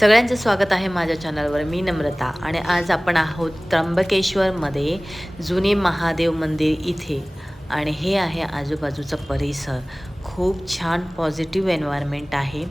सगळ्यांचं स्वागत आहे माझ्या चॅनलवर. मी नम्रता आणि आज आपण आहोत त्र्यंबकेश्वरमध्ये जुने महादेव मंदिर इथे. आणि हे आहे आजूबाजूचा परिसर. खूप छान पॉझिटिव्ह एन्व्हायरमेंट आहे.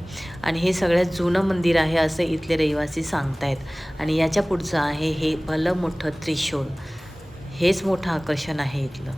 आणि हे सगळ्यात जुनं मंदिर आहे असं इथले रहिवासी सांगतायत. आणि याच्या पुढचं आहे हे भलं मोठं त्रिशूळ. हेच मोठं आकर्षण आहे इथलं.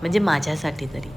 म्हणजे माझ्यासाठी तरी.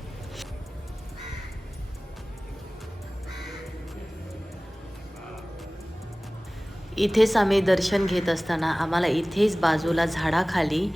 इथेच आम्ही दर्शन घेत असताना आम्हाला इथेच बाजूला झाडाखाली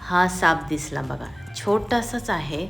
हा साप दिसला बघा. छोटासाच आहे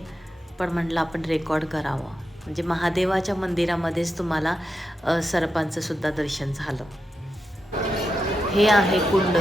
पण म्हटलं आपण रेकॉर्ड करावं. म्हणजे महादेवाच्या मंदिरामध्येच तुम्हाला अ, सर्पांचं सुद्धा दर्शन झालं. हे आहे कुंड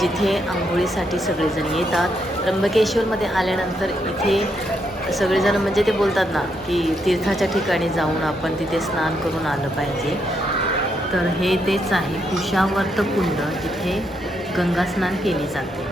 जिथे आंघोळीसाठी सगळेजण येतात. त्र्यंबकेश्वरमध्ये आल्यानंतर इथे सगळेजण म्हणजे ते बोलतात ना की तीर्थाच्या ठिकाणी जाऊन आपण तिथे स्नान करून आलं पाहिजे. तर हे तेच आहे कुशावर्त कुंड जिथे गंगास्नान केले जाते.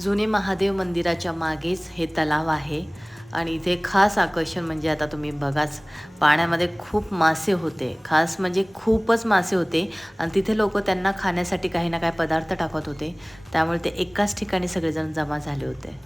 जुने महादेव मंदिराच्या मागेच हे तलाव आहे आणि इथे खास आकर्षण म्हणजे आता तुम्ही बघाच पाण्यामध्ये खूप मासे होते. खास म्हणजे खूपच मासे होते आणि तिथे लोक त्यांना खाण्यासाठी काही ना काही पदार्थ टाकत होते. त्यामुळे ते एकाच ठिकाणी सगळेजण जमा झाले होते.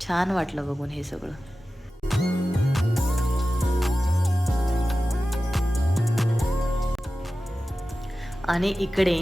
छान वाटलं बघून हे सगळं. आणि इकडे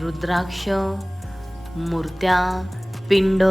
रुद्राक्ष मूर्त्या पिंड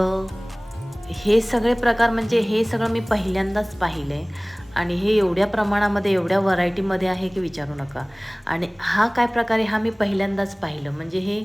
हे सगळे प्रकार म्हणजे हे सगळं मी पहिल्यांदाच पाहिलं आहे आणि हे एवढ्या प्रमाणामध्ये एवढ्या व्हरायटीमध्ये आहे की विचारू नका. आणि हा काय प्रकार आहे हा मी पहिल्यांदाच पाहिलं. म्हणजे हे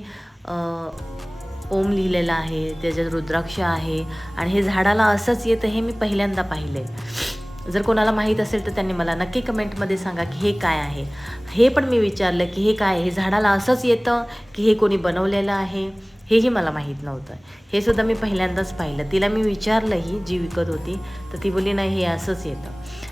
ओम लिहिलेलं आहे त्याच्यात रुद्राक्ष आहे आणि हे झाडाला असंच येतं हे मी पहिल्यांदा पाहिलं आहे जर कोणाला माहीत असेल तर त्यांनी मला नक्की कमेंटमध्ये सांगा की हे काय आहे. हे पण मी विचारलं की हे काय हे झाडाला असंच येतं की हे कोणी बनवलेलं आहे? हेही मला माहीत नव्हतं. हे सुद्धा मी पहिल्यांदाच पाहिलं. तिला मी विचारलंही जी विकत होती तर ती बोलली नाही हे असंच येतं.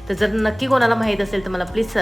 तर जर नक्की कोणाला माहीत असेल तर मला प्लीज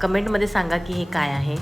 कमेंटमध्ये सांगा की हे काय आहे.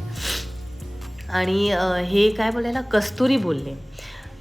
आणि हे काय बोलायला? कस्तुरी बोलले.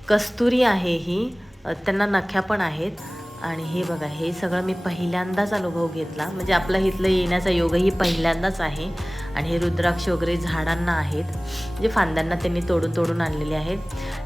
कस्तुरी आहे ही. त्यांना नख्या पण आहेत. आणि हे बघा हे सगळं मी पहिल्यांदाच अनुभव घेतला. म्हणजे आपला इथलं येण्याचा योगही पहिल्यांदाच आहे. आणि हे रुद्राक्ष वगैरे झाडांना आहेत जे फांद्यांना त्यांनी तोडून तोडून आणलेले आहेत.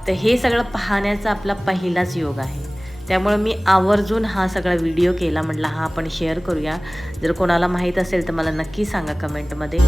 तर हे सगळं पाहण्याचा आपला पहिलाच योग आहे. त्यामुळे मी आवर्जून हा सगळा व्हिडिओ केला म्हटला हा आपण शेअर करूया. जर कोणाला माहीत असेल तर मला नक्की सांगा कमेंटमध्ये.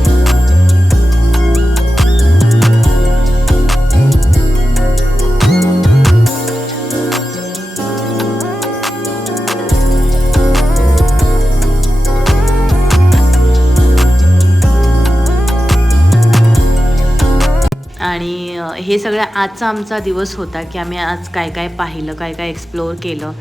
आणि हे सगळं आजचा आमचा दिवस होता की आम्ही आज काय काय पाहिलं काय काय एक्सप्लोअर केलं.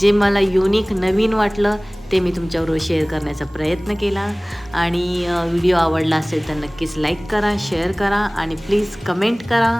जे मला युनिक नवीन वाटलं ते मी तुमच्याबरोबर शेअर करण्याचा प्रयत्न केला. आणि व्हिडिओ आवडला असेल तर नक्कीच लाईक करा शेअर करा आणि प्लीज कमेंट करा.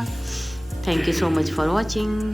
Thank you so much for watching